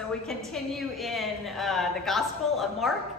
So we continue in uh, the Gospel of Mark.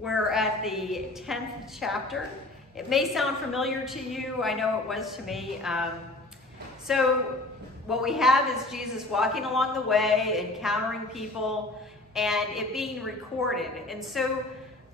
We're at the 10th chapter. It may sound familiar to you. I know it was to me. Um, so what we have is Jesus walking along the way, encountering people, and it being recorded. And so,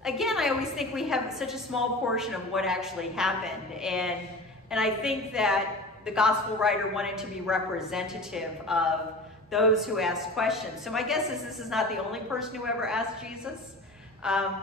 again, I always think we have such a small portion of what actually happened. And, and I think that the gospel writer wanted to be representative of those who ask questions. So my guess is this is not the only person who ever asked Jesus um,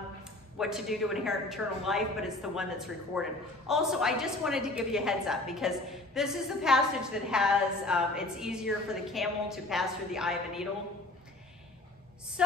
what to do to inherit eternal life, but it's the one that's recorded. Also, I just wanted to give you a heads up because this is the passage that has, um, it's easier for the camel to pass through the eye of a needle. So,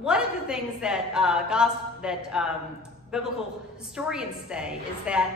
one of the things that, uh, gospel, that um, biblical historians say is that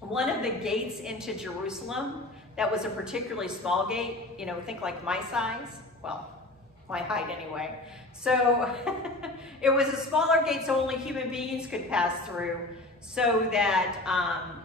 one of the gates into Jerusalem that was a particularly small gate, you know, think like my size, well, my height anyway. So it was a smaller gate so only human beings could pass through so that, um,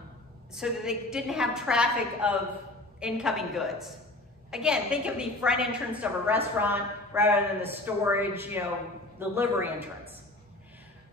so that they didn't have traffic of incoming goods. Again, think of the front entrance of a restaurant rather than the storage, you know, delivery entrance.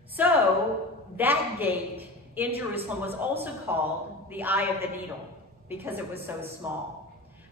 So that gate in Jerusalem was also called the Eye of the Needle because it was so small.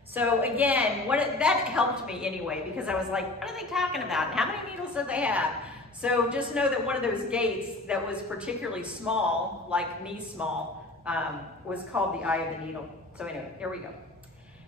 So again, what it, that helped me anyway, because I was like, what are they talking about? And how many needles did they have? So just know that one of those gates that was particularly small, like me small, um, was called the eye of the needle. So anyway, here we go.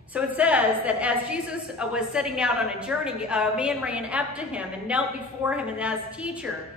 So it says that as Jesus uh, was setting out on a journey, a man ran up to him and knelt before him and asked, teacher,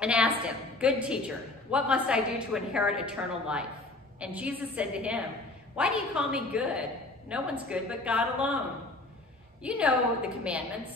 and asked him, good teacher, what must I do to inherit eternal life? And Jesus said to him, Why do you call me good? No one's good but God alone. You know the commandments.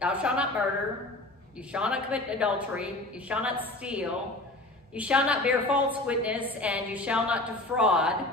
Thou shalt not murder. You shall not commit adultery. You shall not steal. You shall not bear false witness, and you shall not defraud.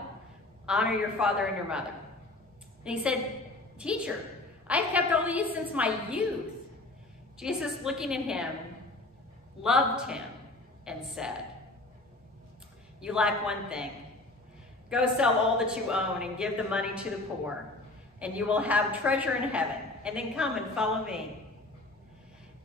Honor your father and your mother. And he said, Teacher, I have kept all these since my youth. Jesus, looking at him, loved him and said, you lack one thing. Go sell all that you own and give the money to the poor, and you will have treasure in heaven, and then come and follow me.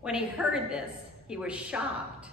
When he heard this, he was shocked,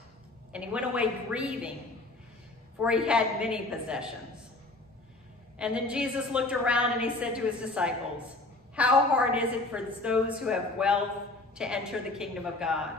and he went away grieving, for he had many possessions. And then Jesus looked around and he said to his disciples, How hard is it for those who have wealth to enter the kingdom of God?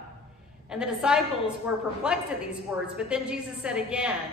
And the disciples were perplexed at these words, but then Jesus said again,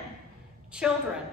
Children,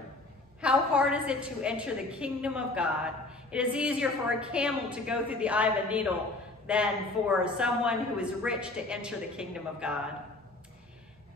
how hard is it to enter the kingdom of God? It is easier for a camel to go through the eye of a needle than for someone who is rich to enter the kingdom of God.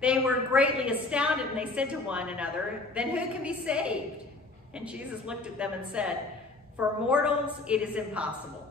They were greatly astounded and they said to one another, then who can be saved? And Jesus looked at them and said, for mortals it is impossible,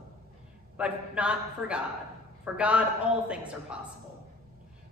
but not for God. For God all things are possible.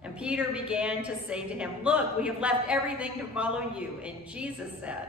And Peter began to say to him, Look, we have left everything to follow you. And Jesus said,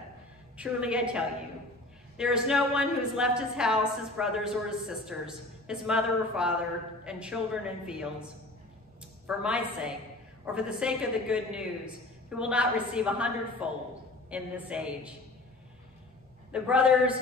Truly I tell you, there is no one who has left his house, his brothers or his sisters, his mother or father, and children and fields, for my sake, or for the sake of the good news, who will not receive a hundredfold in this age. The brothers,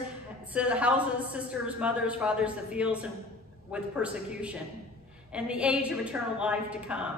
the houses, sisters, mothers, fathers, the fields, and with persecution, and the age of eternal life to come.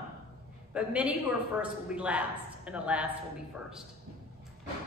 But many who are first will be last, and the last will be first.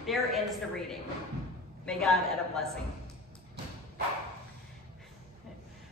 There ends the reading. May God add a blessing.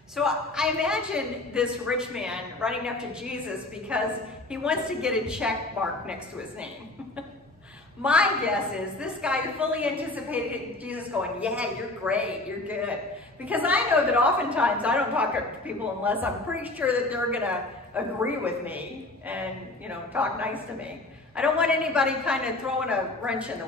So I imagine this rich man running up to Jesus because he wants to get a check mark next to his name. My guess is this guy fully anticipated Jesus going, yeah, you're great, you're good. Because I know that oftentimes I don't talk to people unless I'm pretty sure that they're gonna agree with me and, you know, talk nice to me. I don't want anybody kind of throwing a wrench in the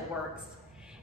works.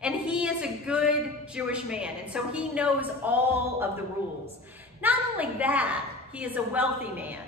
And he is a good Jewish man, and so he knows all of the rules. Not only that, he is a wealthy man.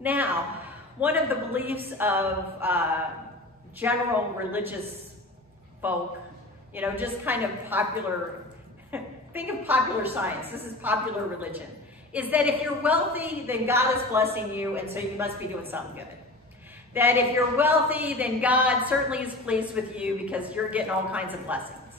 Now, one of the beliefs of uh, general religious folk, you know, just kind of popular, think of popular science, this is popular religion is that if you're wealthy, then God is blessing you, and so you must be doing something good. That if you're wealthy, then God certainly is pleased with you because you're getting all kinds of blessings.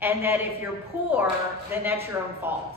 And that if you're poor, then that's your own fault.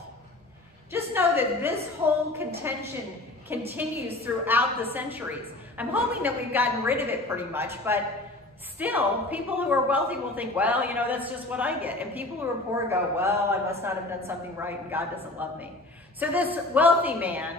Just know that this whole contention continues throughout the centuries. I'm hoping that we've gotten rid of it pretty much, but still, people who are wealthy will think, well, you know, that's just what I get. And people who are poor go, well, I must not have done something right and God doesn't love me. So this wealthy man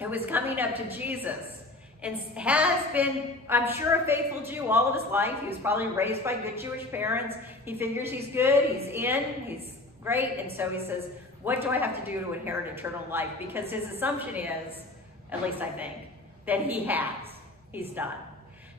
who was coming up to Jesus and has been, I'm sure, a faithful Jew all of his life. He was probably raised by good Jewish parents. He figures he's good, he's in, he's great. And so he says, what do I have to do to inherit eternal life? Because his assumption is, at least I think, that he has. He's done.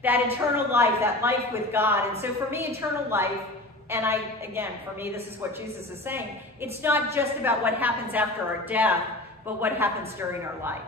That eternal life, that life with God. And so for me, eternal life, and I, again, for me, this is what Jesus is saying, it's not just about what happens after our death, but what happens during our life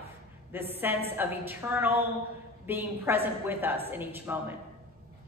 this sense of eternal being present with us in each moment.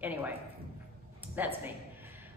Anyway, that's me.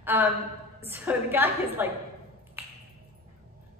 Um, so the guy is like,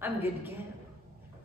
I'm good to go.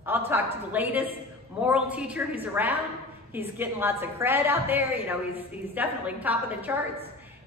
I'll talk to the latest moral teacher who's around. He's getting lots of cred out there. You know, he's, he's definitely top of the charts.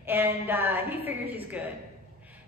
And uh, he figures he's good.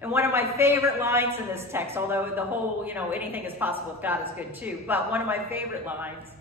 And one of my favorite lines in this text, although the whole, you know, anything is possible with God is good too, but one of my favorite lines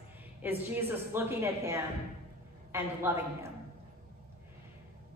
is Jesus looking at him and loving him.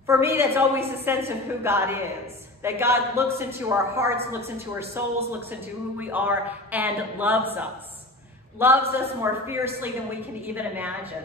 For me, that's always a sense of who God is. That God looks into our hearts, looks into our souls, looks into who we are, and loves us. Loves us more fiercely than we can even imagine.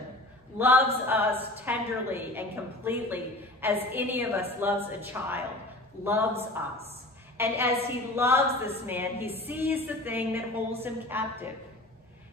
Loves us tenderly and completely as any of us loves a child. Loves us. And as he loves this man, he sees the thing that holds him captive.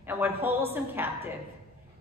And what holds him captive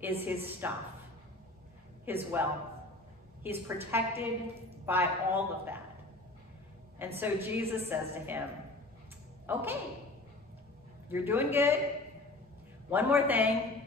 is his stuff, his wealth. He's protected by all of that. And so Jesus says to him, okay, you're doing good. One more thing.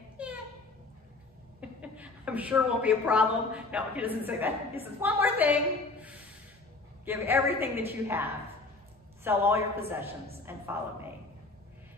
Yeah. I'm sure won't be a problem. No, he doesn't say that. He says, one more thing. Give everything that you have. Sell all your possessions and follow me.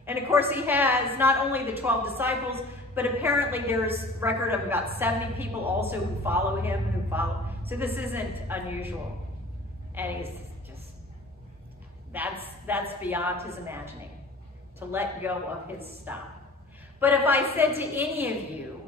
And of course, he has not only the 12 disciples, but apparently there's record of about 70 people also who follow him, who follow. So this isn't unusual. And he's just, that's, that's beyond his imagining, to let go of his stuff. But if I said to any of you,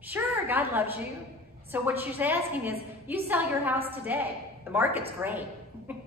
sure, God loves you. So what she's asking is, you sell your house today. The market's great.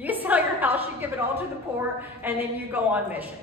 you sell your house, you give it all to the poor, and then you go on mission.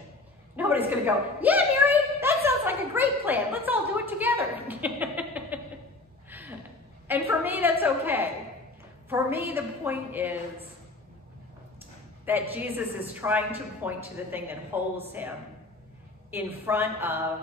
Nobody's going to go, yeah, Mary, that sounds like a great plan. Let's all do it together. and for me, that's okay. For me, the point is that Jesus is trying to point to the thing that holds him in front of,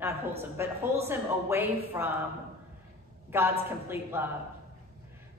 not holds him, but holds him away from God's complete love.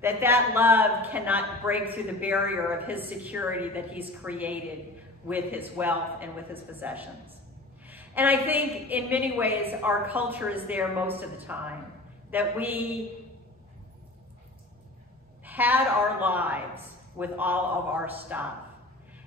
That that love cannot break through the barrier of his security that he's created with his wealth and with his possessions. And I think in many ways our culture is there most of the time, that we had our lives with all of our stuff.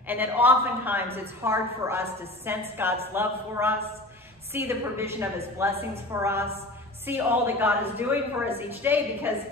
And that oftentimes it's hard for us to sense God's love for us, see the provision of his blessings for us, see all that God is doing for us each day because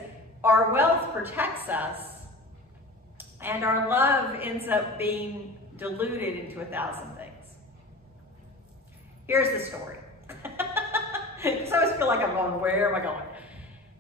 our wealth protects us and our love ends up being diluted into a thousand things. Here's the story. Because I always feel like I'm going, where am I going?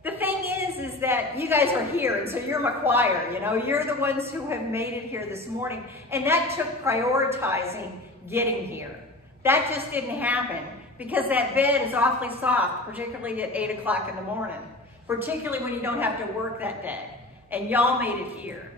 The thing is, is that you guys are here, and so you're my choir, you know, you're the ones who have made it here this morning, and that took prioritizing getting here. That just didn't happen because that bed is awfully soft, particularly at 8 o'clock in the morning, particularly when you don't have to work that day. And y'all made it here.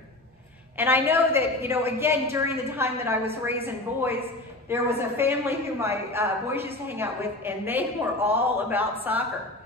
And I know that, you know, again, during the time that I was raising boys, there was a family who my uh, boys used to hang out with, and they were all about soccer.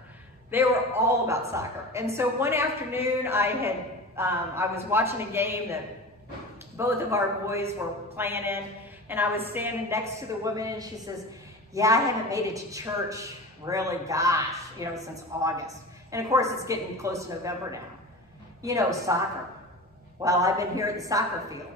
They were all about soccer. And so one afternoon, I had, um, I was watching a game that both of our boys were playing in, and I was standing next to the woman, and she says, yeah, I haven't made it to church, really, gosh, you know, since August. And of course, it's getting close to November now. You know, soccer. Well, I've been here at the soccer field.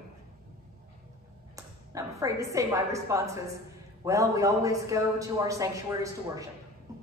I'm afraid to say my response was, well, we always go to our sanctuaries to worship.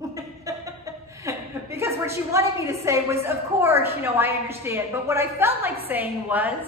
because what she wanted me to say was, of course, you know, I understand. But what I felt like saying was,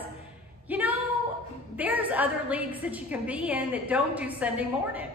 you know, there's other leagues that you can be in that don't do Sunday morning.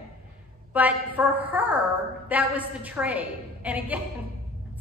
But for her, that was the trade. And again,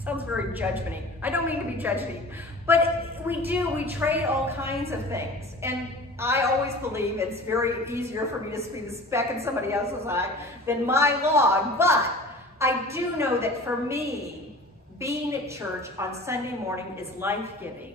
sounds very judgmenty. I don't mean to be judgmenty, but we do, we trade all kinds of things. And I always believe it's very easier for me to see the speck in somebody else's eye than my log. But I do know that for me, being at church on Sunday morning is life-giving.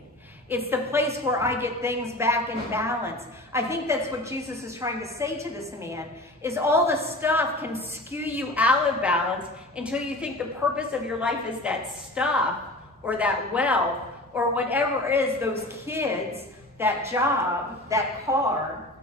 It's the place where I get things back in balance. I think that's what Jesus is trying to say to this man, is all the stuff can skew you out of balance until you think the purpose of your life is that stuff or that wealth or whatever is, those kids, that job, that car,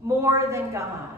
more than God.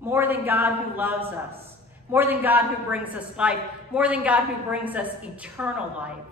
More than God who loves us. More than God who brings us life. More than God who brings us eternal life.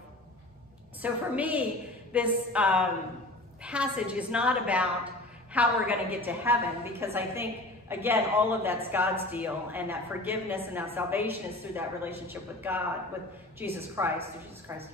So for me, this um, passage is not about how we're going to get to heaven because I think, again, all of that's God's deal and that forgiveness and that salvation is through that relationship with God, with Jesus Christ, Jesus Christ.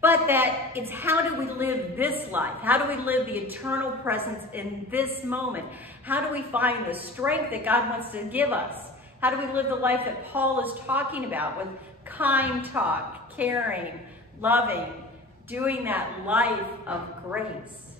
But that it's how do we live this life? How do we live the eternal presence in this moment? How do we find the strength that God wants to give us? How do we live the life that Paul is talking about with kind talk, caring, loving, doing that life of grace.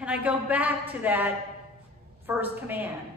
And I go back to that first command.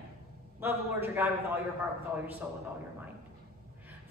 Love the Lord your God with all your heart, with all your soul, with all your mind.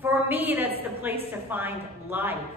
For me, that's the place to find life.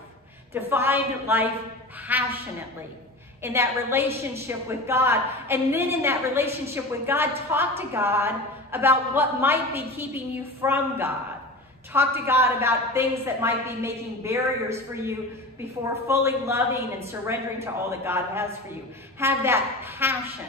To find life passionately in that relationship with God. And then in that relationship with God, talk to God about what might be keeping you from God. Talk to God about things that might be making barriers for you before fully loving and surrendering to all that God has for you. Have that passion.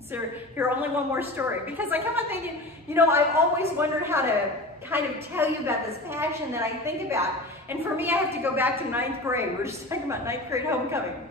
So here, only one more story. Because I come on thinking, you know, I've always wondered how to kind of tell you about this passion that I think about. And for me, I have to go back to ninth grade. We are just talking about ninth grade homecoming.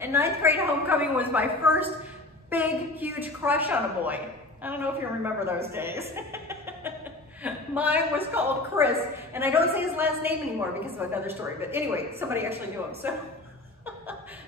And ninth grade homecoming was my first big, huge crush on a boy. I don't know if you remember those days. Mine was called Chris, and I don't say his last name anymore because of another story. But anyway, somebody actually knew him, so.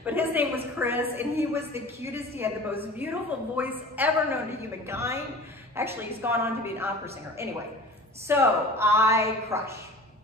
But his name was Chris, and he was the cutest. He had the most beautiful voice ever known to humankind. Actually, he's gone on to be an opera singer. Anyway, so I crush,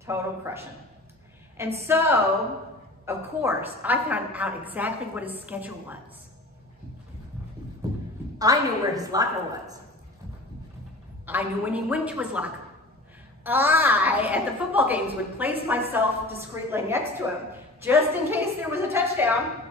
total crushing. And so, of course, I found out exactly what his schedule was. I knew where his locker was. I knew when he went to his locker. I, at the football games, would place myself discreetly next to him, just in case there was a touchdown.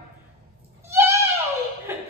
Yay!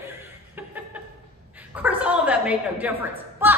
of course, all of that made no difference, but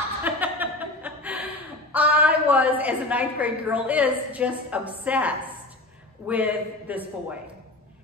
I was, as a ninth grade girl is, just obsessed with this boy.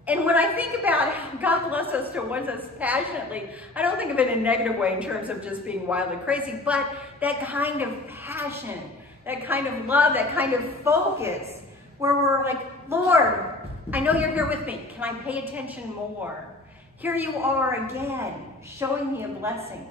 And when I think about God bless us to want us passionately, I don't think of it in a negative way in terms of just being wildly crazy, but that kind of passion, that kind of love, that kind of focus, where we're like, Lord, I know you're here with me. Can I pay attention more? Here you are again, showing me a blessing.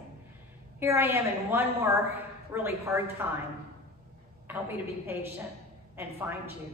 Here I am in one more really hard time. Help me to be patient and find you.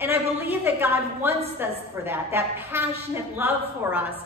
And I believe that God wants us for that, that passionate love for us,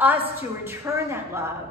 us to return that love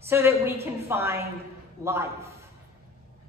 so that we can find life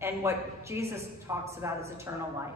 and what Jesus talks about is eternal life.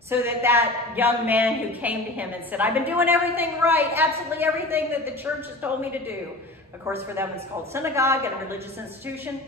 So that that young man who came to him and said, I've been doing everything right, absolutely everything that the church has told me to do. Of course, for them it's called synagogue and a religious institution.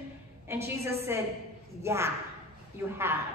And Jesus said, yeah, you have.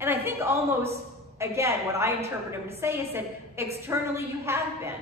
And I think almost again, what I interpret him to say is that externally you have been,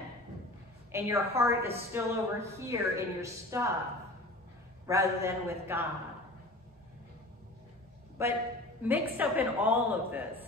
and your heart is still over here in your stuff rather than with God. But mixed up in all of this,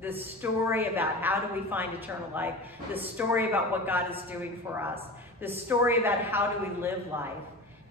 this story about how do we find eternal life, the story about what God is doing for us, the story about how do we live life,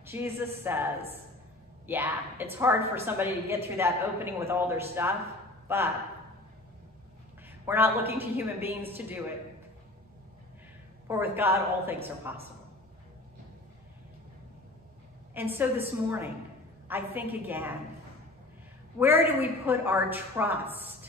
Jesus says, yeah, it's hard for somebody to get through that opening with all their stuff, but we're not looking to human beings to do it. For with God, all things are possible. And so this morning, I think again, where do we put our trust?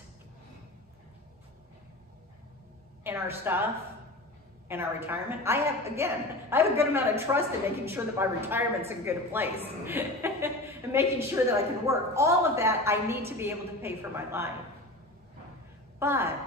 In our stuff? in our retirement. I have, again, I have a good amount of trust in making sure that my retirement's in a good place and making sure that I can work. All of that, I need to be able to pay for my life. But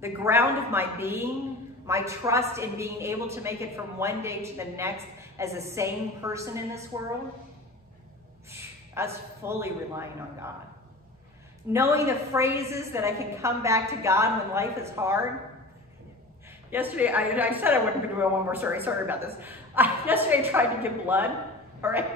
the ground of my being, my trust in being able to make it from one day to the next as a sane person in this world, that's fully relying on God. Knowing the phrases that I can come back to God when life is hard, Yesterday, I, I said I wouldn't be doing one more story. Sorry about this. I, yesterday, I tried to give blood. All right.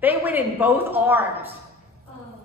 They went in both arms. Oh.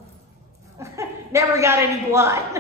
Never got any blood.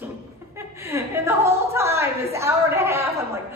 and the whole time, this hour and a half, I'm like,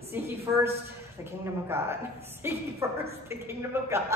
seek ye first the kingdom of God. Seek ye first the kingdom of God.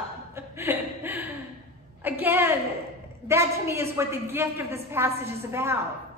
Again, that to me is what the gift of this passage is about.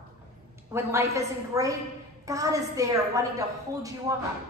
When life isn't great, God is there wanting to hold you up.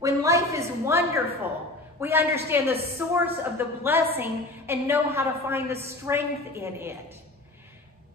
When life is wonderful, we understand the source of the blessing and know how to find the strength in it.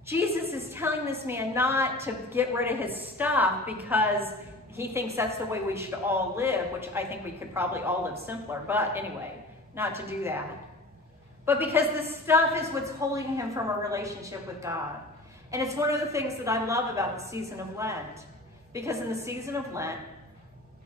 Jesus is telling this man not to get rid of his stuff because he thinks that's the way we should all live, which I think we could probably all live simpler. But anyway, not to do that. But because this stuff is what's holding him from a relationship with God. And it's one of the things that I love about the season of Lent. Because in the season of Lent,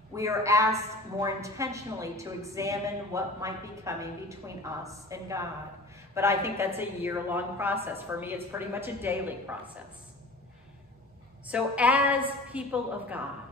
we are asked more intentionally to examine what might be coming between us and God. But I think that's a year-long process. For me, it's pretty much a daily process. So as people of God,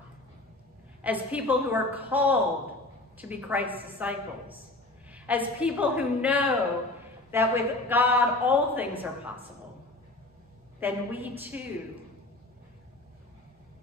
as people who are called to be Christ's disciples, as people who know that with God all things are possible, then we too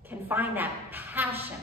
can find that passion,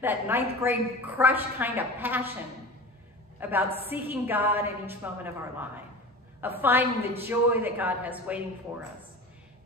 that ninth grade crush kind of passion about seeking God in each moment of our life, of finding the joy that God has waiting for us.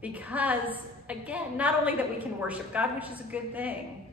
Because, again, not only that we can worship God, which is a good thing,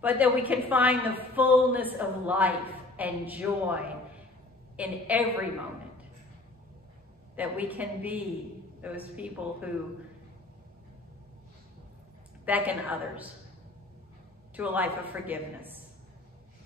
but that we can find the fullness of life and joy in every moment. That we can be those people who beckon others to a life of forgiveness,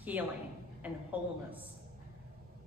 healing, and wholeness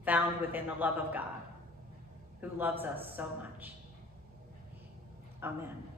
found within the love of God who loves us so much. Amen.